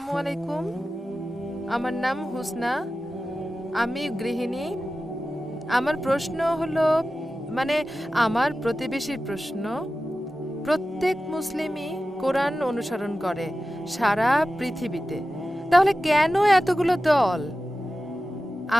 আসসালামু আলাইকুম। আমার নাম হুসনা, আমি গৃহিণী। আমার প্রশ্ন হলো মানে আমার প্রতিবেশীর প্রশ্ন, প্রত্যেক মুসলিমই কোরআন অনুসরণ করে সারা পৃথিবীতে। তাহলে কেন এতগুলো দল?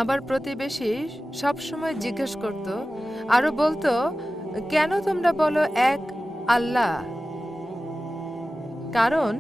আমার প্রতিবেশী সবসময় জিজ্ঞেস করত, আরও বলতো, কেন তোমরা বলো এক আল্লাহ? কারণ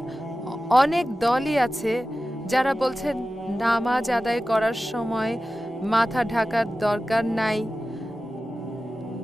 অনেক দলই আছে যারা বলছেন নামাজ আদায় করার সময় মাথা ঢাকার দরকার নাই।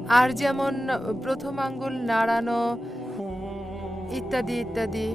আর যেমন প্রথম আঙ্গুল নাড়ানো ইত্যাদি ইত্যাদি।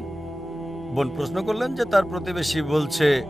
বোন, প্রশ্ন করলেন যে তার প্রতিবেশী বলছে,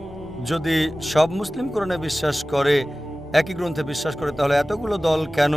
যদি সব মুসলিম কোরআনে বিশ্বাস করে, একই গ্রন্থে বিশ্বাস করে, তাহলে এতগুলো দল কেন?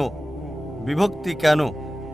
বিভক্তি কেন?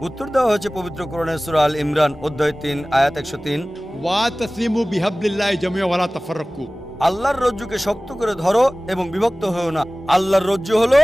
উত্তর দেওয়া হয়েছে পবিত্র কোরআনের সুরা আল ইমরান অধ্যায় তিন আয়াত একশো তিন। ওয়াতসিমু বিহাবলিল্লাহি জামিয়া ওয়ালা তাফাররাকু। আল্লাহর রজ্জুকে শক্ত করে ধরো এবং বিভক্ত হও না। আল্লাহর রজ্জু হলো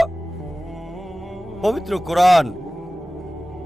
পবিত্র কোরআন।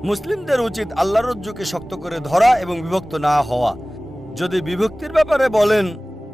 মুসলিমদের উচিত আল্লাহর রজ্জুকে শক্ত করে ধরা এবং বিভক্ত না হওয়া। যদি বিভক্তির ব্যাপারে বলেন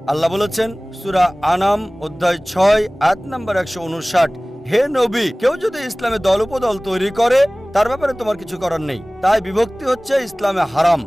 আল্লাহ বলেছেন সুরা আনাম অধ্যায় ছয় আয়াত নাম্বার একশো উনষাট হে নবী কেউ যদি ইসলামে দল উপদল তৈরি করে তার ব্যাপারে তোমার কিছু করার নেই। তাই বিভক্তি হচ্ছে ইসলামে হারাম।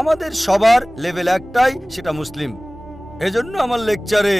আমাদের সবার লেভেল একটাই সেটা মুসলিম। এজন্য আমার লেকচারে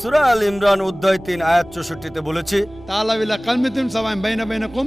সুরা আল ইমরান অধ্যায় তিন আয়াত চৌষট্টিতে বলেছি তাআলা ইলা কালমাতিন সাওয়াইন বাইনা বাইনাকুম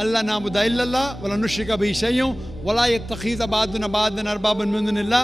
আল্লা নাবুদা ইল্লাল্লাহ ওয়ালা নুশরিকা বিহি শাইয়্যান ওয়ালা ইয়াত্তাখিযা বা'দুনা বা'দান আরবাবান মিন দুনিল্লাহ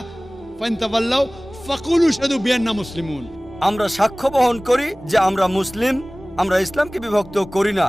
ফাইন তাওয়াল্লাউ ফাকুলু শাদু বিআন্না মুসলিমুন। আমরা সাক্ষ্য বহন করি যে আমরা মুসলিম আমরা ইসলামকে বিভক্ত করি না।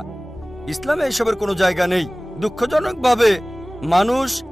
ইসলামে এসবের কোনো জায়গা নেই। দুঃখজনকভাবে মানুষ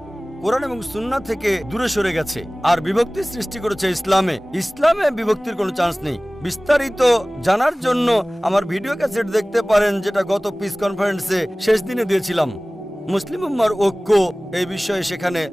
কোরআন এবং সুন্না থেকে দূরে সরে গেছে আর বিভক্তি সৃষ্টি করেছে ইসলামে। ইসলামে বিভক্তির কোনো চান্স নেই। বিস্তারিত জানার জন্য আমার ভিডিও ক্যাসেট দেখতে পারেন যেটা গত পিস কনফারেন্সে শেষ দিনে দিয়েছিলাম। মুসলিম উম্মার ঐক্য এই বিষয়ে সেখানে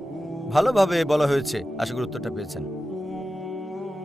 ভালোভাবে বলা হয়েছে। আশা করি উত্তরটা পেয়েছেন।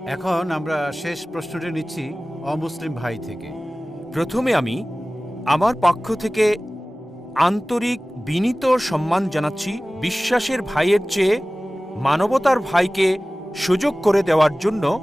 এখন আমরা শেষ প্রশ্নটি নিচ্ছি অমুসলিম ভাই থেকে। প্রথমে আমি আমার পক্ষ থেকে আন্তরিক বিনীত সম্মান জানাচ্ছি বিশ্বাসের ভাইয়ের চেয়ে মানবতার ভাইকে সুযোগ করে দেওয়ার জন্য,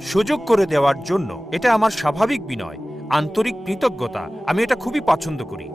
সুযোগ করে দেওয়ার জন্য। এটা আমার স্বাভাবিক বিনয়, আন্তরিক কৃতজ্ঞতা। আমি এটা খুবই পছন্দ করি।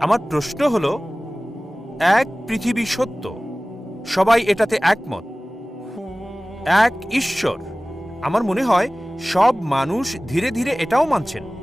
আমার প্রশ্ন হল, এক পৃথিবী সত্য, সবাই এটাতে একমত? এক ঈশ্বর। আমার মনে হয় সব মানুষ ধীরে ধীরে এটাও মানছেন।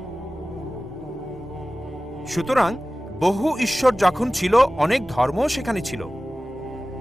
সুতরাং বহু ঈশ্বর যখন ছিল, অনেক ধর্ম সেখানে ছিল।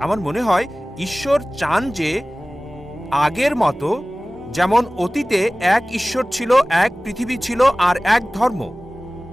আমার মনে হয় ঈশ্বর চান যে আগের মতো যেমন অতীতে এক ঈশ্বর ছিল, এক পৃথিবী ছিল আর এক ধর্ম।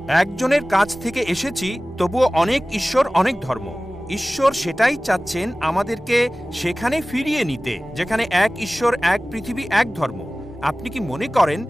একজনের কাছ থেকে এসেছি, তবুও অনেক ঈশ্বর অনেক ধর্ম। ঈশ্বর সেটাই চাচ্ছেন আমাদেরকে সেখানে ফিরিয়ে নিতে, যেখানে এক ঈশ্বর, এক পৃথিবী, এক ধর্ম। আপনি কি মনে করেন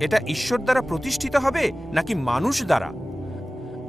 এটা ঈশ্বর দ্বারা প্রতিষ্ঠিত হবে নাকি মানুষ দ্বারা?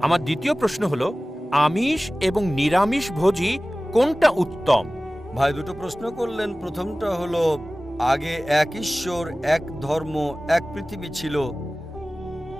আমার দ্বিতীয় প্রশ্ন হলো আমিষ এবং নিরামিষ ভোজি কোনটা উত্তম? ভাই দুটো প্রশ্ন করলেন। প্রথমটা হলো আগে এক ঈশ্বর এক ধর্ম এক পৃথিবী ছিল।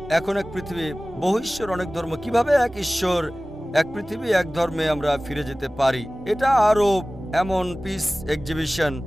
এখন এক পৃথিবী বহু ঈশ্বর অনেক ধর্ম। কীভাবে এক ঈশ্বর এক পৃথিবী এক ধর্মে আমরা ফিরে যেতে পারি? এটা আরও এমন পিস এক্সিবিশন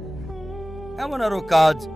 এমন আরও কাজ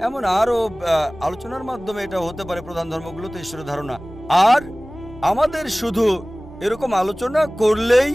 এমন আরও আহ, আলোচনার মাধ্যমে এটা হতে পারে প্রধান ধর্মগুলোতে ঈশ্বরের ধারণা। আর আমাদের শুধু এরকম আলোচনা করলেই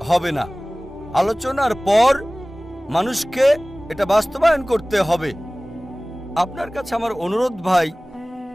হবে না। আলোচনার পর মানুষকে এটা বাস্তবায়ন করতে হবে। আপনার কাছে আমার অনুরোধ ভাই,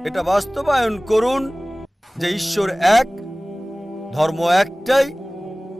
এটা বাস্তবায়ন করুন যে ঈশ্বর এক, ধর্ম একটাই।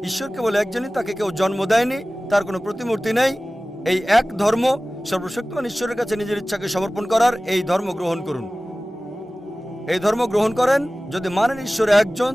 ঈশ্বর কেবল একজনই, তাকে কেউ জন্ম দেয়নি, তার কোনো প্রতিমূর্তি নেই। এই এক ধর্ম সর্বশক্তিমান ঈশ্বরের কাছে নিজের ইচ্ছাকে সমর্পণ করার এই ধর্ম গ্রহণ করুন। এই ধর্ম গ্রহণ করেন যদি মানেন ঈশ্বর একজন,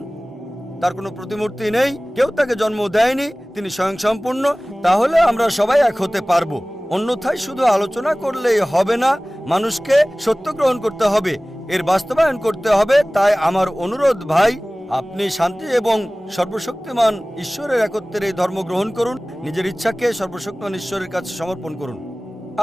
তার কোনো প্রতিমূর্তি নেই, কেউ তাকে জন্ম দেয়নি, তিনি স্বয়ং সম্পূর্ণ তাহলে আমরা সবাই এক হতে পারব। অন্যথায় শুধু আলোচনা করলেই হবে না, মানুষকে সত্য গ্রহণ করতে হবে, এর বাস্তবায়ন করতে হবে, তাই আমার অনুরোধ ভাই, আপনি শান্তি এবং সর্বশক্তিমান ঈশ্বরের একত্বের এই ধর্ম গ্রহণ করুন, নিজের ইচ্ছাকে সর্বশক্তিমান ঈশ্বরের কাছে সমর্পণ করুন।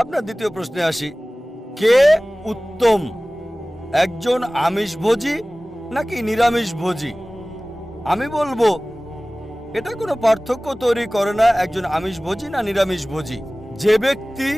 আপনার দ্বিতীয় প্রশ্নে আসি, কে উত্তম? একজন আমিষভোজী নাকি নিরামিষভোজী আমি বলব, এটা কোনো পার্থক্য তৈরি করে না একজন আমিষভোজী না নিরামিষভোজী যে ব্যক্তি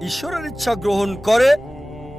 ঈশ্বরের ইচ্ছা গ্রহণ করে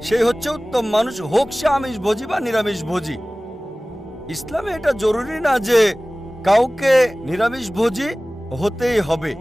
সেই হচ্ছে উত্তম মানুষ, হোক সে আমিষ ভোজি বা নিরামিষ ভোজি। ইসলামে এটা জরুরি না যে কাউকে নিরামিষ ভোজি হতেই হবে।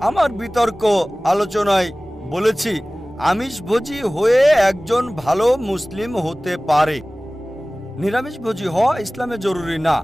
আমার বিতর্ক, আলোচনায় বলেছি আমিষ ভোজি হয়ে একজন ভালো মুসলিম হতে পারে। নিরামিষ ভোজি হওয়া ইসলামে জরুরি না।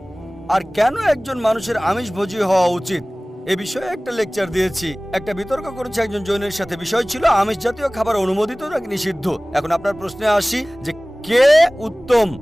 আর কেন একজন মানুষের আমিষ ভোজি হওয়া উচিত? এ বিষয়ে একটা লেকচার দিয়েছি। একটা বিতর্ক করেছে একজন জৈনের সাথে। বিষয় ছিল আমিষ জাতীয় খাবার অনুমোদিত নাকি নিষিদ্ধ? এখন আপনার প্রশ্নে আসি যে কে উত্তম?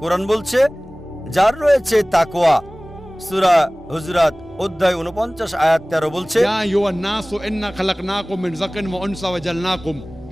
কোরআন বলছে, যার রয়েছে তাকোয়া সুরা হুজরাত অধ্যায় উনপঞ্চাশ আয়াত তেরো বলছে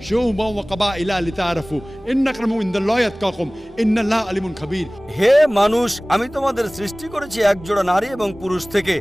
يا أيها الناس إنا خلقناكم من ذكر وأنثى وجعلناكم شعوبا وقبائل لتعارفوا إن أكرمكم عند الله يتقاكم إن الله عليم خبير হে মানুষ আমি তোমাদের সৃষ্টি করেছি একজোড়া নারী এবং পুরুষ থেকে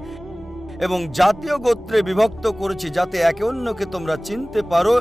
এবং জাতীয় গোত্রে বিভক্ত করেছি যাতে একে অন্যকে তোমরা চিনতে পারো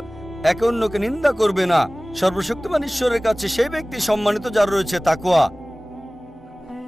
একে অন্যকে নিন্দা করবে না সর্বশক্তিমান ঈশ্বরের কাছে সেই ব্যক্তি সম্মানিত যার রয়েছে তাকোয়া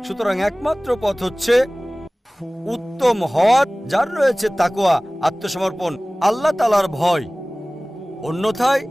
সুতরাং একমাত্র পথ হচ্ছে উত্তম হওয়ার যার রয়েছে তাকোয়া আত্মসমর্পণ আল্লাহ তালার ভয় অন্যথায়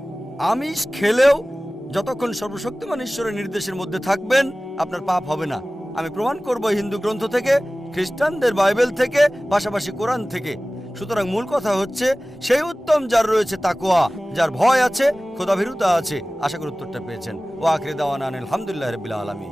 আমিষ খেলেও যতক্ষণ সর্বশক্তিমান ঈশ্বরের নির্দেশের মধ্যে থাকবেন, আপনার পাপ হবে না। আমি প্রমাণ করব হিন্দু গ্রন্থ থেকে, খ্রিস্টানদের বাইবেল থেকে, পাশাপাশি কোরআন থেকে। সুতরাং মূল কথা হচ্ছে, সেই উত্তম যার রয়েছে তাকোয়া যার ভয় আছে খোদাভীরুতা আছে, আশা করি উত্তরটা পেয়েছেন। ও আখরে দাওয়ান আলহামদুলিল্লাহ রবিল্লা আলমী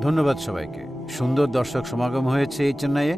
ধন্যবাদ সবাইকে। সুন্দর দর্শক সমাগম হয়েছে এই চেন্নাইয়ে।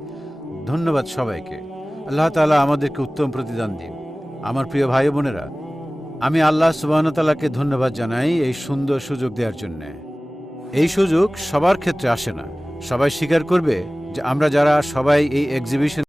ধন্যবাদ সবাইকে। আল্লাহ তালা আমাদেরকে উত্তম প্রতিদান দিন। আমার প্রিয় ভাই বোনেরা আমি আল্লাহ সুবাহতালাকে ধন্যবাদ জানাই এই সুন্দর সুযোগ দেওয়ার জন্য। এই সুযোগ সবার ক্ষেত্রে আসে না। সবাই স্বীকার করবে যে আমরা যারা সবাই এই এক্সিবিশন